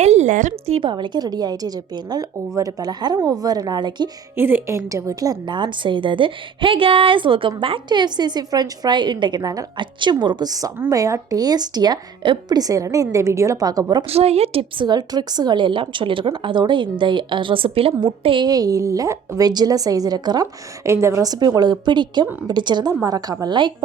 எல்லாரும் தீபாவளிக்கு ரெடி ஆகிட்டு இருப்பீங்க ஒவ்வொரு பலகாரம் ஒவ்வொரு நாளைக்கு. இது என் வீட்டில் நான் செய்தது. Hey guys welcome back to FCC french fry இன்றைக்கு நாங்கள் அச்சு முறுக்கு செம்மையாக டேஸ்டியாக எப்படி செய்கிறேன்னு இந்த வீடியோவில் பார்க்க போகிறோம் நிறைய டிப்ஸுகள் ட்ரிக்ஸுகள் எல்லாம் சொல்லியிருக்கோம். அதோட இந்த ரெசிப்பியில் முட்டையே இல்லை வெஜ்ஜில் செய்திருக்கிறோம். இந்த ரெசிபி உங்களுக்கு பிடிக்கும் பிடிச்சிருந்தா மறக்காமல் லைக்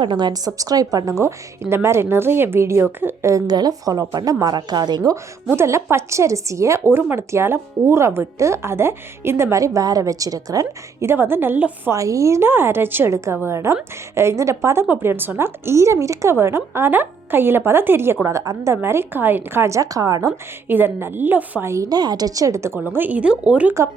பண்ணுங்க அண்ட் சப்ஸ்கிரைப் பண்ணுங்க. இந்த மாதிரி நிறைய வீடியோக்கு எங்களை ஃபாலோ பண்ண மறக்காதீங்க. முதல்ல பச்சரிசியை ஒரு மணத்தியால் ஊற விட்டு அதை இந்த மாதிரி வேற வச்சிருக்கிறேன். இதை வந்து நல்ல ஃபைனாக அரைச்சி எடுக்க வேணும். இந்த பதம் அப்படின்னு சொன்னால் ஈரம் இருக்க வேணும். ஆனால் கையில் பார்த்தா தெரியக்கூடாது. அந்த மாதிரி காய் காய்ஞ்சா காணும். இதை நல்ல ஃபைனாக அரைச்சி எடுத்துக்கொள்ளுங்க. இது ஒரு கப்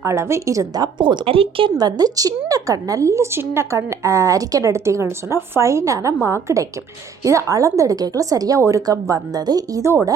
அளவு இருந்தால் போதும். அரிக்கன் வந்து சின்ன கண் நல்ல சின்ன கண் அரிக்கன் எடுத்தீங்கன்னு சொன்னால் ஃபைனான மா கிடைக்கும். இதை அளந்து எடுக்கல சரியாக ஒரு கப் வந்தது. இதோட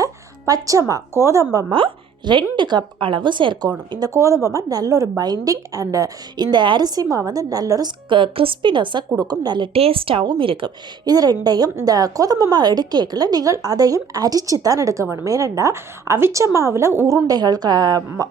பச்சைமா கோதம்பமாக ரெண்டு கப் அளவு சேர்க்கணும். இந்த கோதுமை மாவு நல்ல ஒரு பைண்டிங் அண்டு இந்த அரிசி மாவு வந்து நல்ல ஒரு கிறிஸ்பினஸை கொடுக்கும். நல்ல டேஸ்ட்டாகவும் இருக்கும். இது ரெண்டையும் இந்த கோதுமை மாவு எடுக்கல நீங்கள் அதையும் அரிச்சு தான் எடுக்க வேணும். ஏனெண்டா அவிச்ச மாவில் உருண்டைகள் க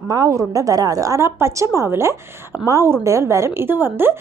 மா- உருண்டை வராது. ஆனால் பச்சை மாவில் மா உருண்டைகள் வரும். இது வந்து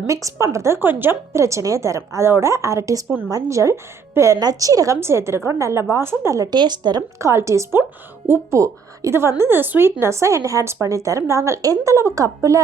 மிக்ஸ் பண்ணுறது கொஞ்சம் பிரச்சனையை தரும். அதோட அரை டீஸ்பூன் மஞ்சள் நச்சீரகம் சேர்த்துருக்கோம் நல்ல வாசம் நல்ல டேஸ்ட் தரும். கால் டீஸ்பூன் உப்பு. இது வந்து இந்த ஸ்வீட்னஸை என்ஹான்ஸ் பண்ணி தரும். நாங்கள் எந்தளவு கப்பில்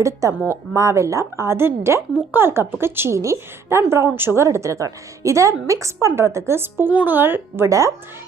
எடுத்தோமோ மாவெல்லாம் அதுன்ற முக்கால் கப்புக்கு சீனி நான் ப்ரௌன் சுகர் எடுத்துருக்கிறேன். இதை மிக்ஸ் பண்ணுறதுக்கு ஸ்பூனுகள் விட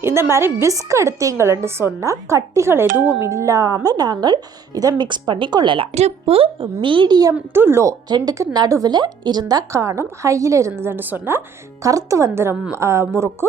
இந்த மாதிரி விஸ்க் எடுத்தீங்கள்னு சொன்னால் கட்டிகள் எதுவும் இல்லாமல் நாங்கள் இதை மிக்ஸ் பண்ணி கொள்ளலாம். இருப்பு மீடியம் டு லோ ரெண்டுக்கு நடுவில் இருந்தால் காணும். ஹையில் இருந்ததுன்னு சொன்னால் கருத்து வந்துடும் முறுக்கு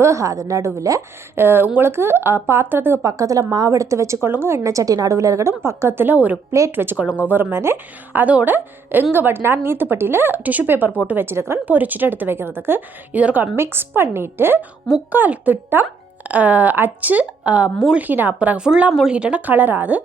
வேகாது நடுவில். உங்களுக்கு பாத்திரத்துக்கு பக்கத்தில் மாவு எடுத்து வச்சுக்கொள்ளுங்க. எண்ணெய் சட்டி நடுவில் இருக்கட்டும் பக்கத்தில் ஒரு பிளேட் வச்சுக்கொள்ளுங்க வெறுமனே. அதோட எங்கள் வட் நான் நீத்துப்பட்டியில் டிஷ்யூ பேப்பர் போட்டு வச்சுருக்கிறேன். பொரிச்சிட்டு எடுத்து வைக்கிறதுக்கு. இதற்கு மிக்ஸ் பண்ணிவிட்டு முக்கால் திட்டம் அச்சு மூழ்கின மூழ்கினா பிறகு ஃபுல்லாக மூழ்கிட்டோன்னா கலராது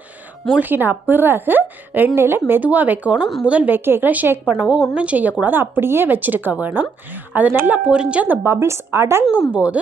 மூழ்கினா பிறகு எண்ணெயில் மெதுவாக வைக்கணும். முதல் வைக்கல ஷேக் பண்ணவோ ஒன்றும் செய்யக்கூடாது. அப்படியே வச்சுருக்க வேணும். அது நல்லா பொறிஞ்சு அந்த பபிள்ஸ் அடங்கும் போது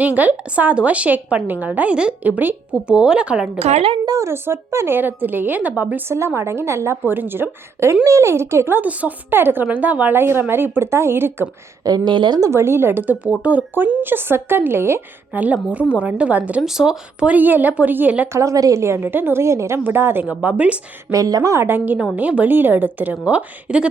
நீங்கள் சாதுவாக ஷேக் பண்ணீங்கன்னா இது இப்படி பூ போல கலண்டு கலண்ட ஒரு சொற்ப நேரத்திலேயே இந்த பபிள்ஸ் எல்லாம் அடங்கி நல்லா பொரிஞ்சிடும் எண்ணெயில் இருக்கல அது சாஃப்டாக இருக்கிற மாதிரி தான் வளையிற மாதிரி இப்படி தான் இருக்கும். எண்ணெயிலேருந்து வெளியில் எடுத்து போட்டு ஒரு கொஞ்சம் செகண்ட்லேயே நல்ல மொறு முரண்டு வந்துடும் ஸோ பொரியல பொரியல கலர் வரையிலையாண்டுட்டு நிறைய நேரம் விடாதீங்க. பபிள்ஸ் மெல்லமாக அடங்கினோடனே வெளியில் எடுத்துருங்கோ. இதுக்கு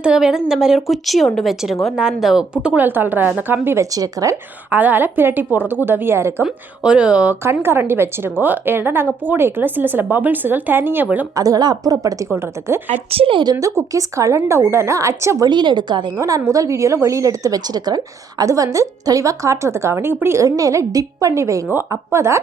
தேவையான இந்த மாதிரி ஒரு குச்சி ஒன்று வச்சுருங்கோ. நான் இந்த புட்டுக்குழல் தள்ளுற அந்த கம்பி வச்சுருக்கிறேன். அதால் பிரட்டி போடுறதுக்கு உதவியாக இருக்கும். ஒரு கண் கரண்டி வச்சுருங்கோ. ஏன்னா நாங்கள் போடைக்குள்ள சில சில பபிள்ஸுகள் தனியாக விழும். அதுகளை அப்புறப்படுத்தி கொள்றதுக்கு. அச்சில் இருந்து குக்கீஸ் கலண்ட உடனே அச்சை வெளியில் எடுக்காதீங்க. நான் முதல் வீடியோவில் வெளியில் எடுத்து வச்சிருக்கிறேன். அது வந்து தெளிவாக காட்டுறதுக்காக வேண்டி இப்படி எண்ணெயில் டிப் பண்ணி வைங்க. அப்போ தான்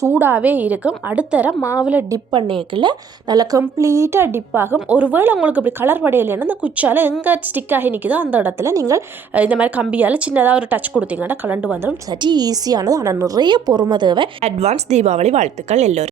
சூடாகவே இருக்கும். அடுத்தர மாவில் டிப் பண்ணிக்கல நல்லா கம்ப்ளீட்டாக டிப் ஆகும். ஒருவேளை உங்களுக்கு இப்படி கலர் படையலைன்னா அந்த குச்சால் எங்கே ஸ்டிக் ஆகி நிற்கிதோ அந்த இடத்துல நீங்கள் இந்த மாதிரி கம்பியால் சின்னதாக ஒரு டச் கொடுத்தீங்கன்னா கலண்டு வந்துடும் சரி ஈஸியானது ஆனால் நிறைய பொறுமை தேவை. அட்வான்ஸ் தீபாவளி வாழ்த்துக்கள் எல்லோரும்.